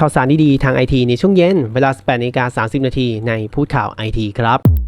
ข่าวสารดีๆ ทางไอทีในช่วงเย็น เวลา 18นาฬิกา30 นาทีในพูดข่าวไอทีครับ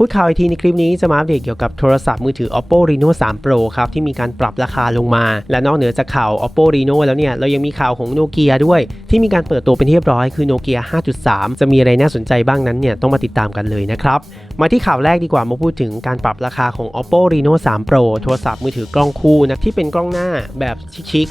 พูดข่าวไอทีในคลิปนี้จะมาอัปเดตเกี่ยวกับโทรศัพท์มือถือ Oppo Reno 3 Pro ครับที่มีการปรับราคาลงมา และนอกเหนือจากข่าว Oppo Reno แล้วเนี่ยเรายังมีข่าวของ Nokia ด้วย ที่มีการเปิดตัวเป็นที่เรียบร้อยคือ Nokia 5.3 จะมีอะไรน่าสนใจบ้างนั้นเนี่ยต้องมาติดตามกันเลยนะครับมาที่ข่าวแรกดีกว่ามาพูดถึงการปรับราคาของ Oppo Reno 3 Pro โทรศัพท์มือถือกล้องคู่นะที่เป็นกล้องหน้าแบบชิค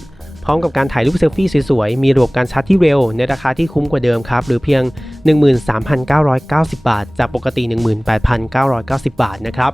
ร้อมกับการถ่ายรูปเซลฟี่สวยๆ มีระบบการชาร์จที่เร็ว ในราคาที่คุ้มกว่าเดิมครับ หรือเพียง 13,990 บาท จากปกติ 18,990 บาทนะครับ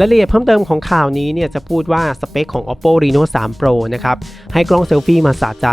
รายละเอียดเพิ่มเติมของข่าวนี้เนี่ยจะพูดว่าสเปคของ Oppo Reno 3 Pro นะครับให้กล้องเซลฟี่มาสะใจ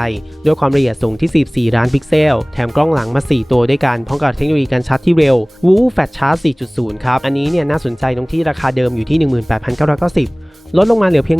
ด้วยความละเอียดสูงที่44ล้านพิกเซล แถมกล้องหลังมา 4 ตัวด้วยกันพร้อมกับเทคโนโลยีการชาร์จที่เร็ว Woo Fast Charge 4.0 ครับ อันนี้เนี่ยน่าสนใจตรงที่ราคาเดิมอยู่ที่ 18,990 ลดลงมาเหลือเพียง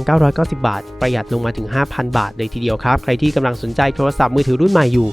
13,990 บาท ประหยัดลงมาถึง 5,000 บาทเลยทีเดียวครับ ใครที่กำลังสนใจโทรศัพท์มือถือรุ่นใหม่อยู่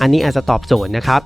อันนี้อาจจะตอบโจทย์นะครับ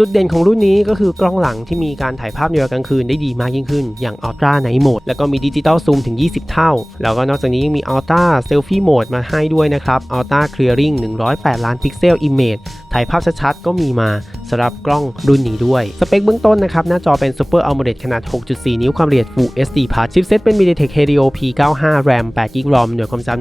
จุดเด่นของรุ่นนี้ก็คือกล้องหลังที่มีการถ่ายภาพในเวลากลางคืนได้ดีมากยิ่งขึ้น อย่าง Ultra Night Mode แล้วก็มีดิจิตอลซูมถึง 20 เท่า แล้วก็นอกจากนี้ยังมี Ultra Selfie Mode มาให้ด้วยนะครับ Ultra Clearing 108 ล้านพิกเซล Image ถ่ายภาพชัดๆก็มีมาสำหรับกล้องรุ่นนี้ด้วย สเปคเบื้องต้นนะครับ หน้าจอเป็น Super AMOLED ขนาด 6.4 นิ้วความละเอียด Full HD Plus ชิปเซ็ตเป็น MediaTek Helio P95 RAM 8 GB ROM หน่วยความจำ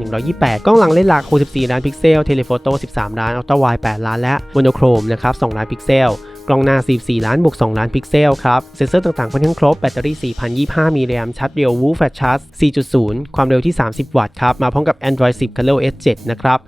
128 กล้องหลังเลนส์หลัก 64 ล้านพิกเซล Telephoto 13 ล้าน Ultra Wide 8 ล้าน และ Monochrome นะครับ 2 ล้านพิกเซลกล้องหน้า 44 ล้านบวก 2 ล้านพิกเซลครับ เซ็นเซอร์ต่างๆค่อนข้างครบ แบตเตอรี่ 4,025มีแรมชัดเร็ว Woo Fast Charge 4.0 ความเร็วที่ 30 วัตต์ครับ มาพร้อมกับ Android 10 Color S7 นะครับ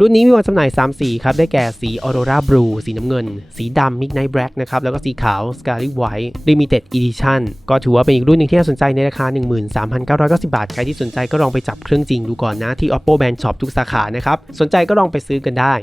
รุ่นนี้มีวันจำหน่าย 3 สีครับ ได้แก่สี Aurora Blue สีน้ำเงิน สีดำ Midnight Black นะครับ แล้วก็สีขาว Scarlet White Limited Edition ก็ถือว่าเป็นอีกรุ่นหนึ่งที่น่าสนใจในราคา 13,990 บาท ใครที่สนใจก็ลองไปจับเครื่องจริงดูก่อนนะที่ Oppo Band Shop ทุกสาขานะครับ สนใจก็ลองไปซื้อกันได้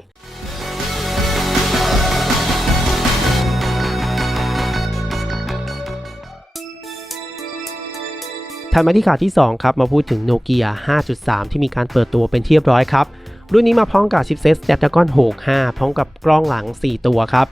ถัดมาที่ข่าวที่ 2 ครับ มาพูดถึง Nokia 5.3 ที่มีการเปิดตัวเป็นที่เรียบร้อยครับ รุ่นนี้มาพร้อมกับชิปเซ็ต Snapdragon 65 พร้อมกับกล้องหลัง 4 ตัวครับ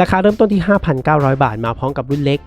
ราคาเริ่มต้นที่ 5,900 บาทมาพร้อมกับรุ่นเล็ก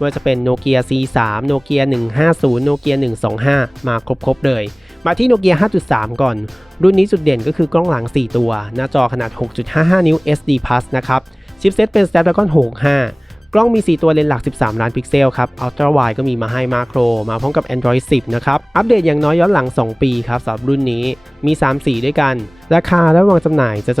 ว่าจะเป็น Nokia C3 Nokia 150 Nokia 125 มาครบๆเลย มาที่ Nokia 5.3 ก่อน รุ่นนี้จุดเด่นก็คือกล้องหลัง 4 ตัว หน้าจอขนาด 6.55 นิ้ว SD Plus นะครับ ชิปเซ็ตเป็น Snapdragon 65 ล้องมี 4 ตัวเลนส์หลัก 13 ล้านพิกเซลครับ Ultra Wide ก็มีมาให้มาโคร มาพร้อมกับ Android 10 นะครับ อัปเดตอย่างน้อยย้อนหลัง 2 ปีครับสำหรับรุ่นนี้ มี 3 สีด้วยกัน ราคาและวางจำหน่ายจะจ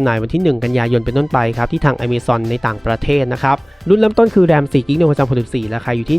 ำหน่ายวันที่ 1 กันยายนเป็นต้นไปครับ ที่ทาง Amazon ในต่างประเทศนะครับ รุ่นเริ่มต้นคือแรม4กิกในความจำ64ราคาอยู่ที่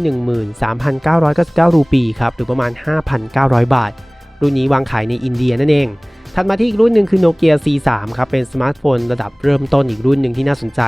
13,999 รูปีครับ หรือประมาณ 5,900 บาท รุ่นนี้วางขายในอินเดียนั่นเอง ถัดมาที่อีกรุ่นหนึ่งคือ Nokia C3 ครับ เป็นสมาร์ทโฟนระดับเริ่มต้นอีกรุ่นหนึ่งที่น่าสนใจ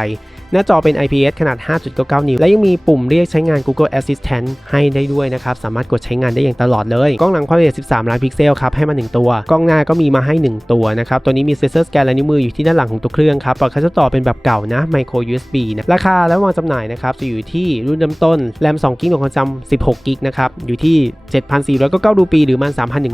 หน้าจอเป็น IPS ขนาด 5.99 นิ้ว และยังมีปุ่มเรียกใช้งาน Google Assistant ให้ได้ด้วยนะครับ สามารถกดใช้งานได้อย่างตลอดเลย กล้องหลังความละเอียด 13 ล้านพิกเซลครับ ให้มา 1 ตัว กล้องหน้าก็มีมาให้ 1 ตัวนะครับ ตัวนี้มีเซนเซอร์สแกนและนิ้วมืออยู่ที่ด้านหลังของตัวเครื่องครับปลอดการเชื่อมต่อเป็นแบบเก่านะ Micro USB นะราคาและวางจำหน่ายนะครับจะอยู่ที่รุ่นเริ่มต้นแรม2กิกของความจำ16กิกนะครับอยู่ที่ 7,499รูปีหรือมัน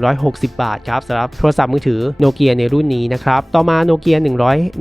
3,160 บาทครับสำหรับโทรศัพท์มือถือโนเกียในรุ่นนี้นะครับ ต่อมาโนเกีย100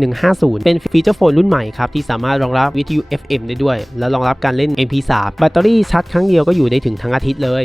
150 เป็นฟีเจอร์โฟนรุ่นใหม่ครับ ที่สามารถรองรับวิทยุ FM ได้ด้วย และรองรับการเล่น MP3 แบตเตอรี่ชาร์จครั้งเดียวก็อยู่ได้ถึงทั้งอาทิตย์เลย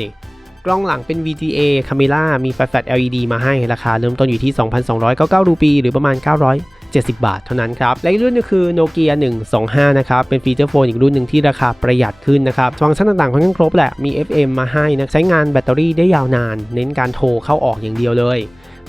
กล้องหลังเป็น VGA Camera มีไฟแฟลช LED มาให้ราคาเริ่มต้นอยู่ที่ 2,299รูปี หรือประมาณ970 บาทเท่านั้นครับ และอีกรุ่นนึงคือ Nokia 125 นะครับ เป็นฟีเจอร์โฟนอีกรุ่นหนึ่งที่ราคาประหยัดขึ้นนะครับ ฟังก์ชันต่างๆค่อนข้างครบแหละ มี FM มาให้นะ ใช้งานแบตเตอรี่ได้ยาวนาน เน้นการโทรเข้าออกอย่างเดียวเลย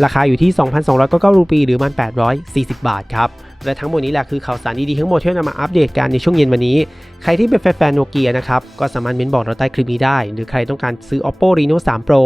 ราคาอยู่ที่ 2,299รูปีหรือมัน 840 บาทครับ และทั้งหมดนี้แหละคือข่าวสารดีๆทั้งหมดที่นำมาอัปเดตกันในช่วงเย็นวันนี้ ใครที่เป็นแฟนๆโนเกียนะครับ ก็สามารถเม้นบอกเราใต้คลิปนี้ได้ หรือใครต้องการซื้อ Oppo Reno 3 Pro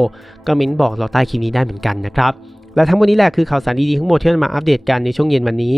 ก็เม้นบอกเราใต้คลิปนี้ได้เหมือนกันนะครับ และทั้งหมดนี้แหละคือข่าวสารดีๆทั้งหมดที่นำมาอัปเดตกันในช่วงเย็นวันนี้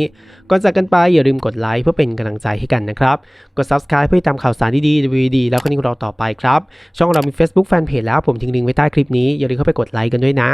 ก่อนจากกันไปอย่าลืมกดไลค์เพื่อเป็นกำลังใจให้กันนะครับ กด subscribe เพื่อติดตามข่าวสารดีๆดีๆแล้วก็นิ่งรอต่อไปครับ ช่องเรามี Facebook Fanpage แล้วผมทิ้งลิงก์ไว้ใต้คลิปนี้ อย่าลืมเข้าไปกดไลค์กันด้วยนะ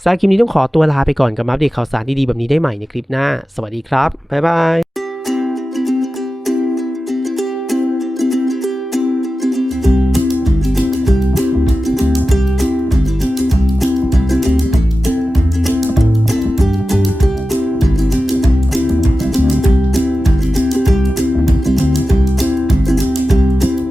สำหรับคลิปนี้ต้องขอตัวลาไปก่อนกับมาอัปเดตข่าวสารดีๆแบบนี้ได้ใหม่ในคลิปหน้า สวัสดีครับบ๊ายบาย